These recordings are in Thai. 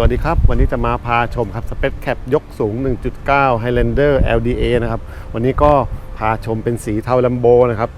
วัสดีครับ วันนี้จะมาพาชมครับสเปซแคปยกสูง 1.9 Highlander LDA นะครับ วันนี้ก็พาชมเป็นสีเทาลัมโบนะครับ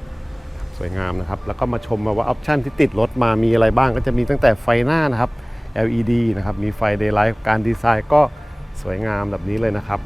สวยงามนะครับ แล้วก็มาชมมาว่าออปชันที่ติดรถมามีอะไรบ้าง ก็จะมีตั้งแต่ไฟหน้านะครับ LED นะครับ มีไฟ Daylight การดีไซน์ก็สวยงามแบบนี้เลยนะครับ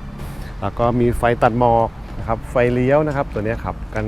แล้วก็มีไฟตัดหมอกนะครับ ไฟเลี้ยวนะครับ ตัวนี้ครับกัน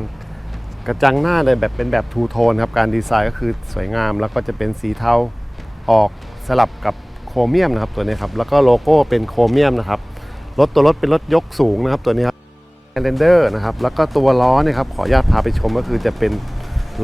กระจังหน้าเลยแบบเป็นแบบทูโทนครับ การดีไซน์ก็คือสวยงาม แล้วก็จะเป็นสีเทาออกสลับกับ รเมียมนะครับตัวนี้ครับแล้วก็โลโก้เป็นโครเมียมนะครับรถตัวรถเป็นรถยกสูงนะครับตัวนี้ครับ Highlander นะครับแล้วก็ตัวล้อเนี่ยครับขออนุญาตพาไปชมก็คือจะเป็น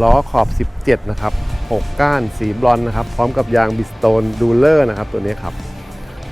ล้อขอบ 17 นะครับ 6 ก้านสีบลอนนะครับ พร้อมกับยางบิสโตนดูเลอร์นะครับ ตัวนี้ครับ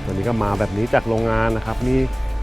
ตัวนี้ก็มาแบบนี้จากโรงงานนะครับ มี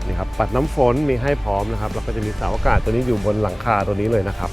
นี่ครับปัดน้ำฝนมีให้พร้อมนะครับ แล้วก็จะมีเสาอากาศตัวนี้อยู่บนหลังคาตัวนี้เลยนะครับ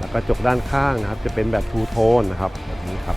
แล้วก็จกด้านข้างนะครับ จะเป็นแบบทูโทนนะครับแบบนี้ครับ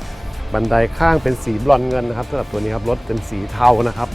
บันไดข้างเป็นสีบลอนเงินนะครับสำหรับตัวนี้ครับรถเป็นสีเทานะครับ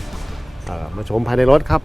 มาชมภายในรถครับ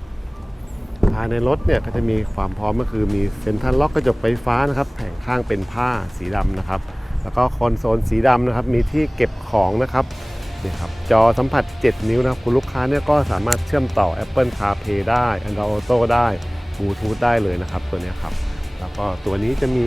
ภายในรถเนี่ยก็จะมีความพร้อมก็คือมีเซ็นทรัลล็อกกระจกไฟฟ้านะครับแผงข้างเป็นผ้าสีดำนะครับ แล้วก็คอนโซลสีดำนะครับ มีที่เก็บของนะครับนี่ครับจอสัมผัส 7 นิ้วนะครับคุณลูกค้าเนี่ยก็สามารถเชื่อมต่อ Apple CarPlay ได้ Android Auto ได้ Bluetooth ได้เลยนะครับตัวนี้ครับ แล้วก็ตัวนี้จะมี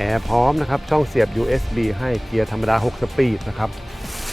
แอร์พร้อมนะครับ ช่องเสียบ USB ให้เกียร์ธรรมดา 6 สปีดนะครับ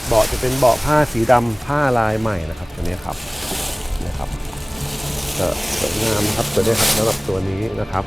เบาะจะเป็นเบาะผ้าสีดำผ้าลายใหม่นะครับตัวนี้ครับนะครับสวยงามครับตัวนี้ครับสำหรับตัวนี้นะครับ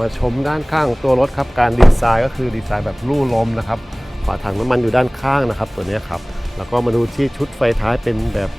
มาชมด้านข้างของตัวรถครับการดีไซน์ก็คือดีไซน์แบบลู่ลมนะครับฝาถังน้ำมันอยู่ด้านข้างนะครับ ตัวนี้ครับแล้วก็มาดูที่ชุดไฟท้ายเป็นแบบ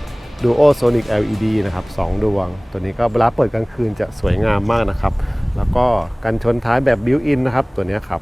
Duo Sonic LED นะครับสองดวง ตัวนี้ก็เวลาเปิดกลางคืนจะสวยงามมากนะครับ แล้วก็กันชนท้ายแบบบิวอินนะครับ ตัวนี้ครับ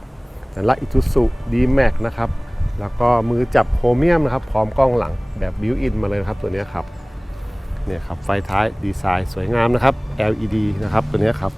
สัญลักษณ์อิทูสุดีแม็กนะครับ แล้วก็มือจับโครเมียมนะครับ พร้อมกล้องหลังแบบบิวอินมาเลยนะครับตัวนี้ครับเนี่ยครับไฟท้ายดีไซน์สวยงามนะครับ LED นะครับตัวนี้ครับ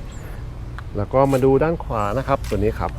แล้วก็มาดูด้านขวานะครับตัวนี้ครับ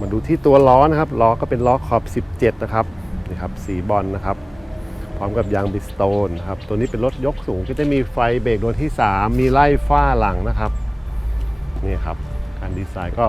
มาดูที่ตัวล้อนะครับล้อก็เป็นล้อขอบ 17 นะครับนี่ครับสีบอลนะครับ พร้อมกับยางบิสโตนครับตัวนี้เป็นรถยกสูงก็จะมีไฟเบรกดวงที่ 3 มีไล่ฝ้าหลังนะครับ นี่ครับการดีไซน์ก็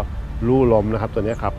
ลู่ลมนะครับตัวนี้ครับ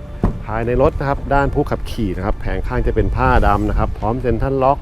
ภายในรถนะครับด้านผู้ขับขี่นะครับ แผงข้างจะเป็นผ้าดำนะครับ พร้อมเซ็นทรัลล็อก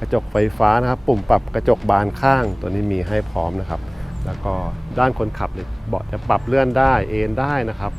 กระจกไฟฟ้านะครับ ปุ่มปรับกระจกบานข้างตัวนี้มีให้พร้อมนะครับ แล้วก็ด้านคนขับเนี่ยเบาะจะปรับเลื่อนได้เอนได้นะครับ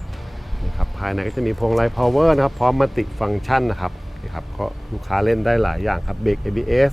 นี่ครับภายในก็จะมีพวงไลท์พาวเวอร์นะครับ พร้อมมัลติฟังก์ชันนะครับนี่ครับก็ลูกค้าเล่นได้หลายอย่างครับเบรก ABS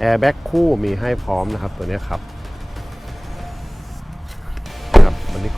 แอร์แบ็กคู่มีให้พร้อมนะครับตัวนี้ครับ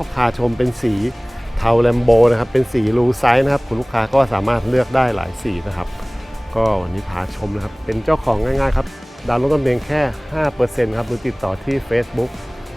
ก็พาชมเป็นสีเทาแลมโบนะครับ เป็นสีรูไซส์นะครับ คุณลูกค้าก็สามารถเลือกได้หลายสีนะครับ ก็วันนี้พาชมนะครับ เป็นเจ้าของง่ายๆครับ ดาวน์โหลดต้นเพียงแค่ 5%ครับหรือติดต่อที่ Facebook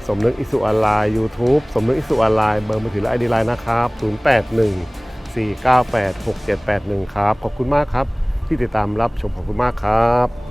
สมนึกอิสุออนไลน์ YouTube สมนึกอิสุออนไลน์เบอร์มือถือและไอดีไลน์นะครับ 081 498 6781 ครับ ขอบคุณมากครับ ที่ติดตามรับชมขอบคุณมากครับ